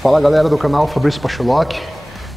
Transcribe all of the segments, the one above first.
Fala galera do canal Fabrício Pacholoc.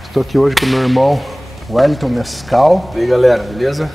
Estou aqui hoje com meu irmão Wellington Mescal. E aí galera, beleza?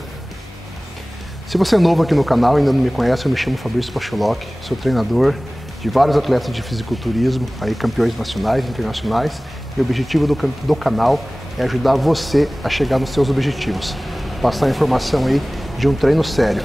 Se você é novo aqui no canal e ainda não me conhece, eu me chamo Fabrício Pacholoc, sou treinador de vários atletas de fisiculturismo, aí campeões nacionais e internacionais. E o objetivo do, do canal é ajudar você a chegar nos seus objetivos, passar informação aí de um treino sério.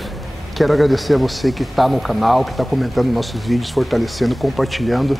Quero agradecer a você que está no canal, que está comentando nossos vídeos, fortalecendo, compartilhando.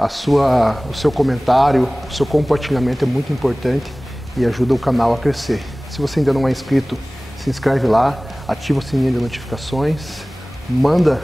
A sua, o seu comentário, o seu compartilhamento é muito importante e ajuda o canal a crescer. Se você ainda não é inscrito, se inscreve lá, ativa o sininho de notificações, manda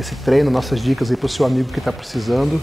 esse treino, nossas dicas aí para o seu amigo que está precisando,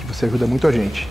que você ajuda muito a gente.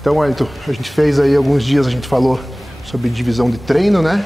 Então, Wellington, a gente fez aí alguns dias, a gente falou sobre divisão de treino, né?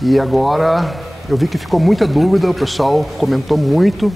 Uhum. E agora eu vi que ficou muita dúvida, o pessoal comentou muito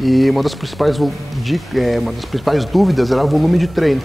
e uma das principais, é, uma das principais dúvidas era o volume de treino.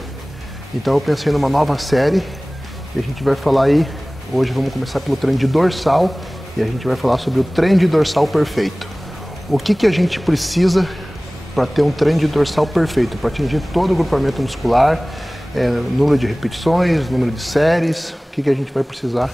Então eu pensei numa nova série e a gente vai falar aí, hoje vamos começar pelo treino de dorsal e a gente vai falar sobre o treino de dorsal perfeito. O que, que a gente precisa para ter um treino de dorsal perfeito, para atingir todo o grupamento muscular, é, número de repetições, número de séries, o que, que a gente vai precisar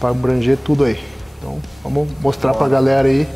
para abranger tudo aí. Então vamos mostrar para a galera aí,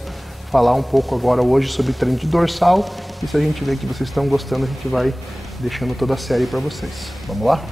falar um pouco agora hoje sobre treino de dorsal e se a gente ver que vocês estão gostando, a gente vai deixando toda a série para vocês. Vamos lá?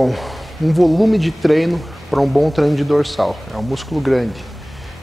Bom, um volume de treino para um bom treino de dorsal. É um músculo grande.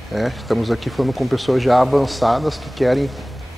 É, estamos aqui falando com pessoas já avançadas que querem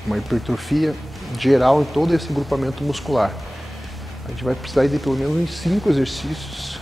uma hipertrofia geral em todo esse grupamento muscular. A gente vai precisar de pelo menos uns 5 exercícios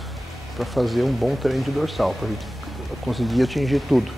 para fazer um bom treino de dorsal, para a gente conseguir atingir tudo.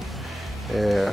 É,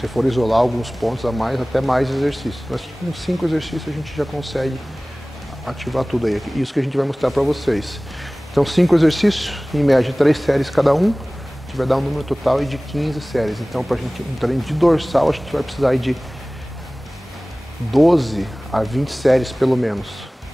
se for isolar alguns pontos a mais, até mais exercícios. Mas com 5 exercícios a gente já consegue ativar tudo aí. Isso que a gente vai mostrar para vocês. Então, cinco exercícios, em média, três séries cada um. Gente vai dar um número total de 15 séries. Então, para a gente um treino de dorsal, a gente vai precisar de 12 a 20 séries pelo menos,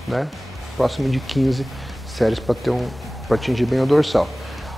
né? Próximo de 15 séries para ter um para atingir bem o dorsal.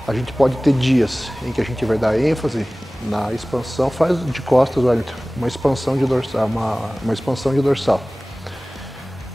A gente pode ter dias em que a gente vai dar ênfase na expansão, faz de costas, olha, uma expansão de dorsal, uma, uma expansão de dorsal.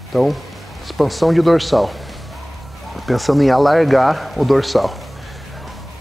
Então, expansão de dorsal pensando em alargar o dorsal.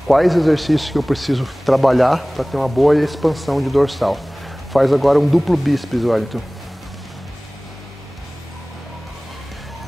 Quais exercícios que eu preciso trabalhar para ter uma boa expansão de dorsal? Faz agora um duplo bíceps, Wellington.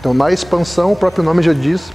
Então, na expansão, o próprio nome já diz,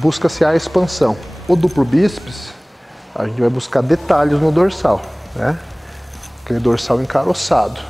busca-se a expansão. O duplo bíceps, a gente vai buscar detalhes no dorsal, né? Aquele dorsal encaroçado.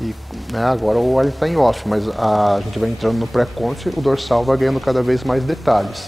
E né, agora o óleo está em off, mas a, a, gente vai entrando no pré-conte, o dorsal vai ganhando cada vez mais detalhes.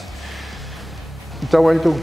Então, Wellington,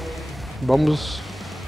vamos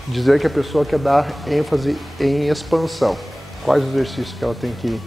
dizer que a pessoa quer dar ênfase em expansão. Quais exercícios que ela tem que,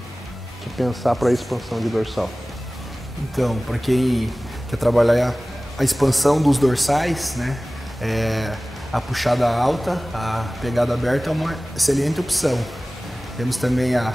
que pensar para a expansão de dorsal? Então, para quem quer trabalhar a expansão dos dorsais, né, é, a puxada alta, a pegada aberta é uma excelente opção. Temos também a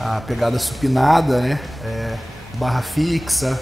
a pegada supinada, né? É, barra fixa.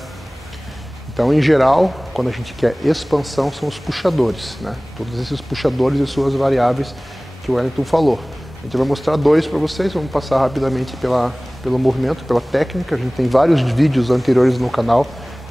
Então, em geral, quando a gente quer expansão, são os puxadores, né? Todos esses puxadores e suas variáveis que o Wellington falou. A gente vai mostrar dois para vocês, vamos passar rapidamente pela, pelo movimento, pela técnica. A gente tem vários vídeos anteriores no canal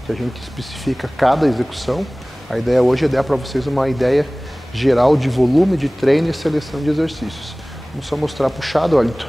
que a gente especifica cada execução. A ideia hoje é dar para vocês uma ideia geral de volume de treino e seleção de exercícios. Vamos só mostrar a puxada, Wellington.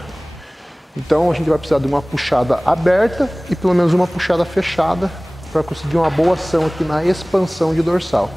Então a gente vai precisar de uma puxada aberta e pelo menos uma puxada fechada para conseguir uma boa ação aqui na expansão de dorsal.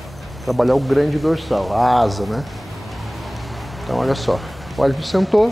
Trabalhar o grande dorsal, a asa, né? Então olha só, o árbitro sentou,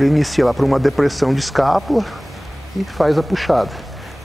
ele inicia lá por uma depressão de escápula e faz a puxada.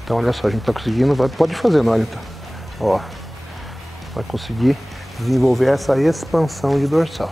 Então olha só, a gente está conseguindo, vai, pode fazer, não, então. Ó, vai conseguir desenvolver essa expansão de dorsal.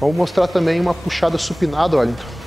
Vamos mostrar também uma puxada supinada, olha, então.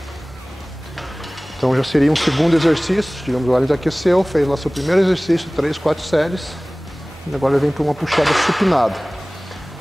Então já seria um segundo exercício, digamos, o Alex aqueceu, fez lá seu primeiro exercício, três, quatro séries, e agora vem para uma puxada supinada.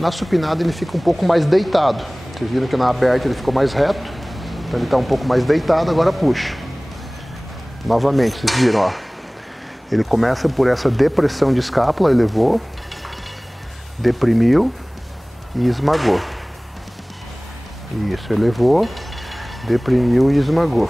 Na supinada ele fica um pouco mais deitado. Vocês viram que na aberta ele ficou mais reto, então ele está um pouco mais deitado, agora puxa. Novamente, vocês viram, ó. Ele começa por essa depressão de escápula, elevou, deprimiu e esmagou. Isso, elevou, deprimiu e esmagou.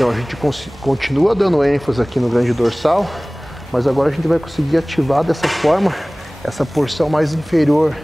Então a gente continua dando ênfase aqui no grande dorsal, mas agora a gente vai conseguir ativar dessa forma essa porção mais inferior,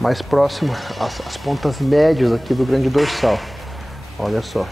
mais próxima às, às pontas médias aqui do grande dorsal. Olha só.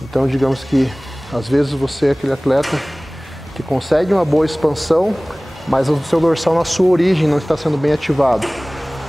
Então digamos que às vezes você é aquele atleta que consegue uma boa expansão, mas o seu dorsal na sua origem não está sendo bem ativado.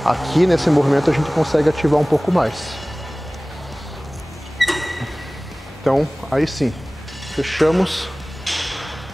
Aqui nesse movimento a gente consegue ativar um pouco mais. Então, aí sim, fechamos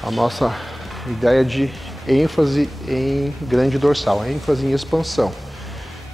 a nossa ideia de ênfase em grande dorsal, ênfase em expansão.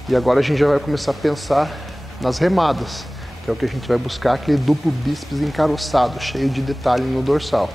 E agora a gente já vai começar a pensar nas remadas, que é o que a gente vai buscar, aquele duplo bíceps encaroçado, cheio de detalhe no dorsal.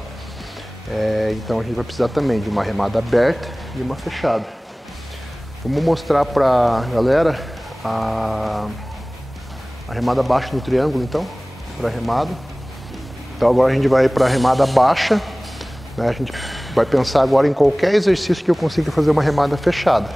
É, então a gente vai precisar também de uma remada aberta e uma fechada. Vamos mostrar para a galera a, a remada baixa no triângulo então, para remada. Então agora a gente vai para a remada baixa, né? a gente vai pensar agora em qualquer exercício que eu consiga fazer uma remada fechada.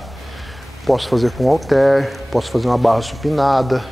Posso fazer com halter, posso fazer uma barra supinada,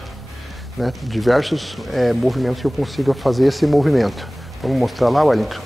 né? diversos é, movimentos que eu consiga fazer esse movimento. Vamos mostrar lá, Wellington?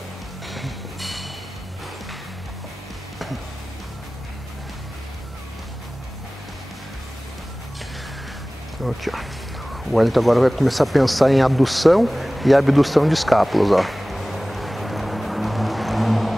Então aqui, ó. O Wellington agora vai começar a pensar em adução e abdução de escápulas, ó.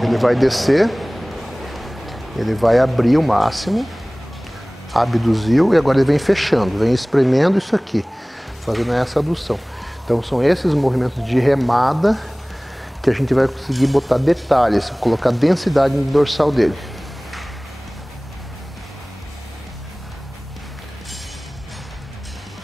Ele vai descer, ele vai abrir o máximo, abduziu e agora ele vem fechando, vem espremendo isso aqui, fazendo essa adução. Então são esses movimentos de remada que a gente vai conseguir botar detalhes, colocar densidade no dorsal dele.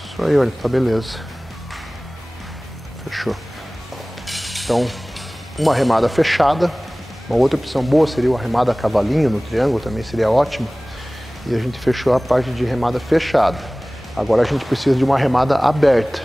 Isso aí, olha, tá beleza. Fechou. Então, uma remada fechada. Uma outra opção boa seria uma remada cavalinho no triângulo, também seria ótimo. E a gente fechou a parte de remada fechada. Agora a gente precisa de uma remada aberta.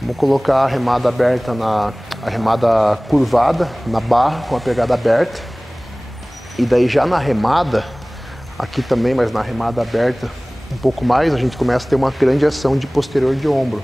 Vamos colocar a remada aberta na a remada curvada na barra com a pegada aberta. E daí já na remada, aqui também, mas na remada aberta, um pouco mais, a gente começa a ter uma grande ação de posterior de ombro.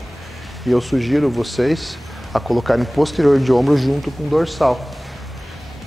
E eu sugiro vocês a colocarem posterior de ombro junto com dorsal.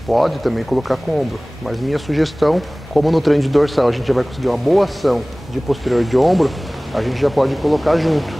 Pode também colocar com ombro, mas minha sugestão, como no treino de dorsal a gente já vai conseguir uma boa ação de posterior de ombro, a gente já pode colocar junto.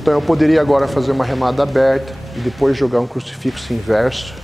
Então eu poderia agora fazer uma remada aberta e depois jogar um crucifixo inverso,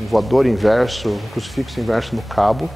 um voador inverso, um crucifixo inverso no cabo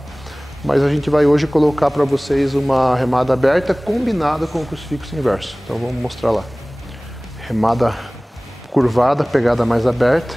mas a gente vai hoje colocar para vocês uma remada aberta combinada com o crucifixo inverso. Então vamos mostrar lá. Remada curvada, pegada mais aberta.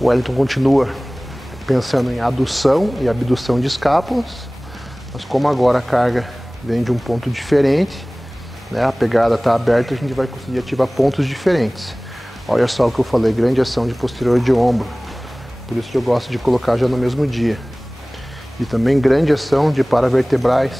O Wellington continua pensando em adução e abdução de escápulas, mas como agora a carga vem de um ponto diferente, né, a pegada está aberta, a gente vai conseguir ativar pontos diferentes. Olha só o que eu falei, grande ação de posterior de ombro. Por isso que eu gosto de colocar já no mesmo dia e também grande ação de paravertebrais,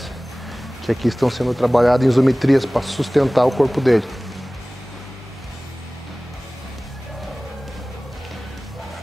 que aqui estão sendo trabalhadas em isometrias para sustentar o corpo dele.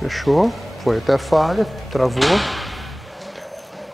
Fechou, foi até falha, travou.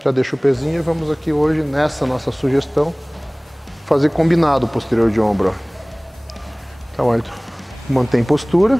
Já deixa o pezinho e vamos aqui hoje nessa nossa sugestão fazer combinado posterior de ombro. Então, olha, mantém postura,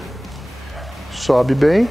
sobe bem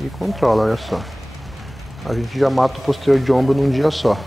e controla, olha só a gente já mata o posterior de ombro num dia só.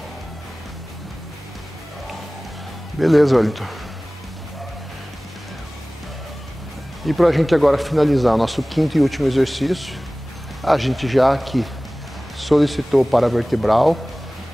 Beleza, Wellington. E para a gente agora finalizar nosso quinto e último exercício, a gente já aqui solicitou o paravertebral,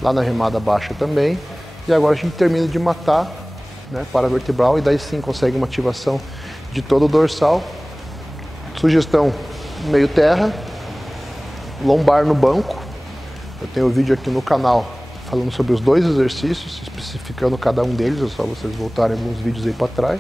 lá na remada baixa também, e agora a gente termina de matar né, paravertebral e daí sim consegue uma ativação de todo o dorsal. Sugestão meio terra, lombar no banco, eu tenho um vídeo aqui no canal falando sobre os dois exercícios, especificando cada um deles, é só vocês voltarem alguns vídeos aí para trás.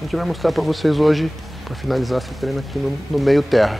A gente vai mostrar para vocês hoje, para finalizar esse treino aqui no, no meio terra.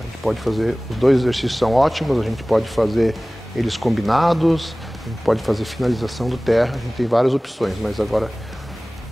A gente pode fazer, os dois exercícios são ótimos, a gente pode fazer eles combinados, A gente pode fazer finalização do terra, a gente tem várias opções, mas agora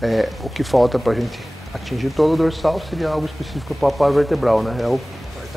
é, o que falta para a gente atingir todo o dorsal seria algo específico para a par vertebral, né? É o,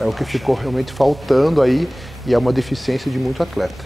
é o que ficou realmente faltando aí e é uma deficiência de muito atleta.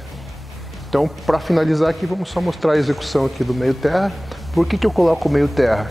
Então, para finalizar aqui, vamos só mostrar a execução aqui do meio terra. Por que, que eu coloco o meio terra?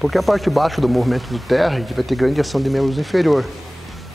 Porque a parte de baixo do movimento do terra, a gente vai ter grande ação de membros inferior.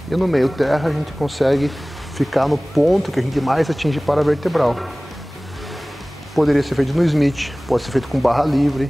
E no meio terra, a gente consegue ficar no ponto que a gente mais atinge para a vertebral. Poderia ser feito no Smith, pode ser feito com barra livre.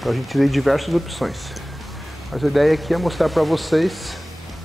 Então a gente tem diversas opções. Mas a ideia aqui é mostrar para vocês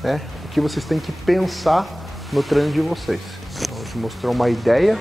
né, o que vocês têm que pensar no treino de vocês. Então, a gente mostrou uma ideia,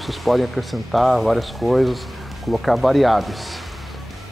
vocês podem acrescentar várias coisas, colocar variáveis.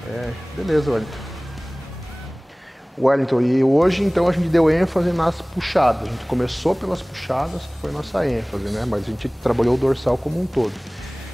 É, beleza, Wellington. Wellington, e hoje então a gente deu ênfase nas puxadas. A gente começou pelas puxadas, que foi nossa ênfase, né? Mas a gente trabalhou o dorsal como um todo.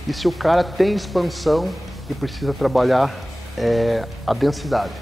E se o cara tem expansão e precisa trabalhar é, a densidade,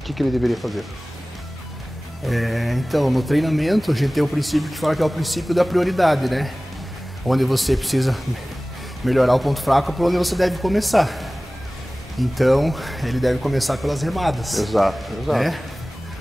o que, que ele deveria fazer? É, então, no treinamento a gente tem o princípio que fala que é o princípio da prioridade, né? Onde você precisa melhorar o ponto fraco é por onde você deve começar. Então, ele deve começar pelas remadas. Exato, exato. Né?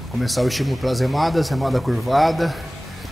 Começar o estímulo pelas remadas, remada curvada,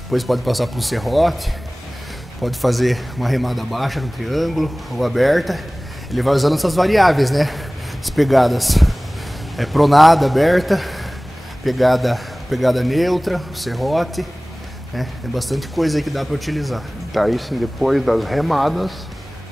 depois pode passar para um serrote, pode fazer uma remada baixa no triângulo ou aberta. Ele vai usando essas variáveis, né? As pegadas é, pronada, aberta, pegada, pegada neutra, serrote. Né? Tem bastante coisa aí que dá para utilizar. Daí sim, depois das remadas,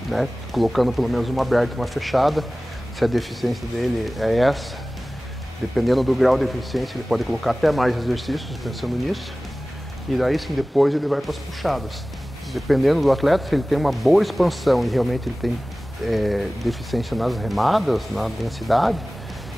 né? colocando pelo menos uma aberta e uma fechada, se a deficiência dele é essa. Dependendo do grau de deficiência, ele pode colocar até mais exercícios pensando nisso. E daí sim, depois ele vai para as puxadas. Dependendo do atleta, se ele tem uma boa expansão e realmente ele tem é, deficiência nas remadas, na densidade,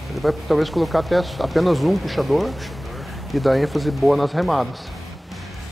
ele vai talvez colocar até apenas um puxador e dar ênfase boa nas remadas.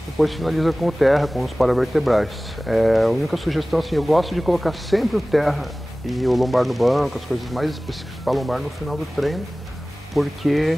Depois finaliza com o terra, com os paravertebrais. É, a única sugestão, assim, eu gosto de colocar sempre o terra e o lombar no banco, as coisas mais específicas para lombar no final do treino, porque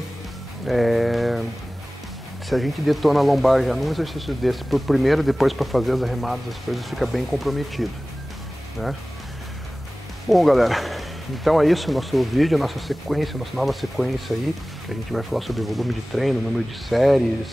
é, se a gente detona a lombar já num exercício desse, o primeiro, depois para fazer as arremadas, as coisas fica bem comprometido. Né? Bom, galera, então é isso, nosso vídeo, nossa sequência, nossa nova sequência aí, que a gente vai falar sobre volume de treino, número de séries,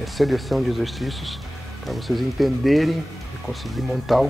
é, seleção de exercícios, para vocês entenderem e conseguir montar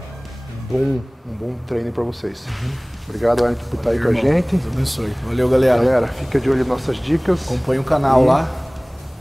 um bom, um bom treino para vocês. Uhum. Obrigado, Wellington, por estar aí com a gente. Deus abençoe. Valeu, galera. Galera, fica de olho nas nossas dicas. Acompanhe o canal e lá.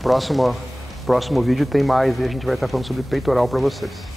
Próximo, próximo vídeo tem mais e a gente vai estar falando sobre peitoral para vocês.